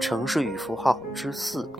城市与符号之四。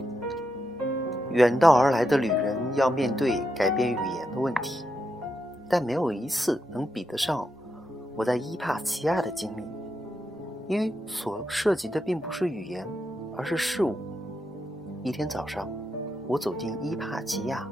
远道而来的旅人要面对改变语言的问题，但没有一次能比得上我在伊帕奇亚的经历，因为所涉及的并不是语言，而是事物。一天早上，我走进伊帕奇亚，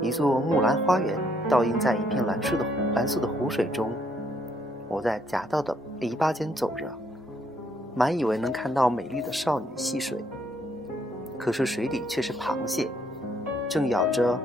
一座木兰花园倒映在一片蓝色的蓝色的湖水中。我在夹道的篱笆间走着，满以为能看到美丽的少女戏水，可是水里却是螃蟹，正咬着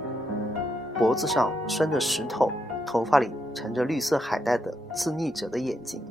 脖子上拴着石头、头发里缠着绿色海带的自溺者的眼睛。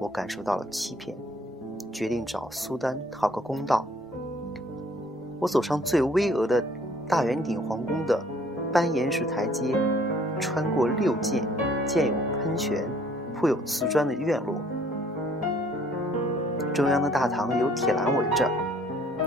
我感受到了欺骗，决定找苏丹讨个公道。我走上最巍峨的大圆顶皇宫的斑岩石台阶，穿过六涧，建有喷泉。铺有瓷砖的院落，中央的大堂有铁栏围着，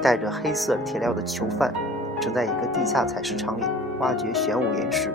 带着黑色铁镣的囚犯正在一个地下采石场里挖掘玄武岩石。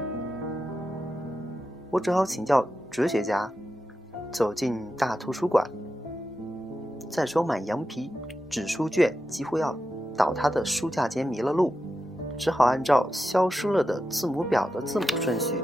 我只好请教哲学家，走进大图书馆，在装满羊皮纸书卷几乎要倒塌的书架间迷了路，只好按照消失了的字母表的字母顺序，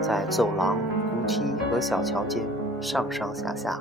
在走廊。楼梯和小桥间上上下下，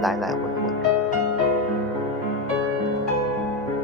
来来回回，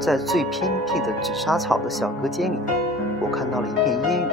在最偏僻的紫砂草的小隔间里，我看到了一片烟雨。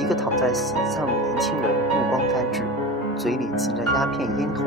一个躺在席子上的年轻人目光呆滞，嘴里噙着鸦片烟筒。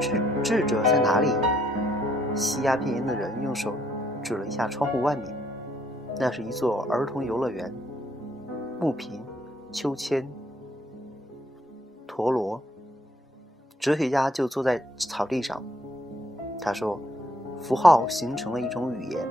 智智者在哪里？吸鸦片烟的人用手指了一下窗户外面，那是一座儿童游乐园，木瓶、秋千。陀螺，哲学家就坐在草地上。他说：“符号形成了一种语言，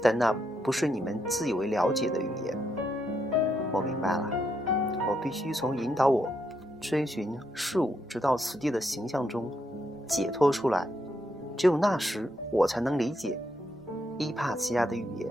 但那不是你们自以为了解的语言。”我明白了，我必须从引导我追寻事物直到此地的形象中解脱出来。只有那时，我才能理解伊帕奇亚的语言。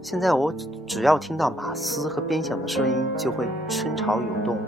现在我只要听到马嘶和鞭响的声音，就会春潮涌动。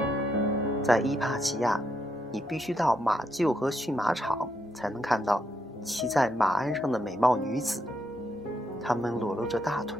在伊帕奇亚，你必须到马厩和驯马场才能看到骑在马鞍上的美貌女子。她们裸露着大腿、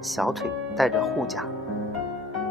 小腿，戴着护甲。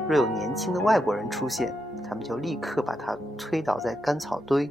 若有年轻的外国人出现，他们就立刻把他推倒在干草堆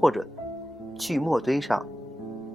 或者锯末堆上，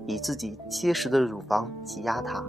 以自己结实的乳房挤压他。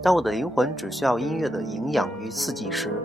当我的灵魂只需要音乐的营养与刺激时，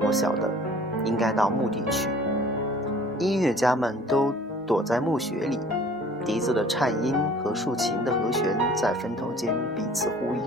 我晓得应该到墓地去。音乐家们都躲在墓穴里，笛子的颤音和竖琴的和弦在分头间彼此呼应。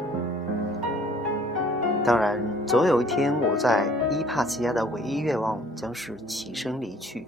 当然，总有一天，我在伊帕奇亚的唯一愿望将是起身离去。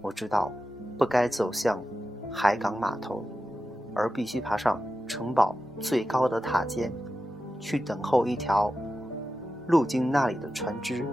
我知道，不该走向海港码头，而必须爬上城堡最高的塔尖。去等候一条路经那里的船只，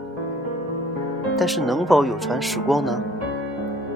但是能否有船驶过呢？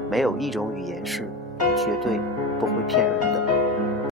没有一种语言是绝对不会骗人的。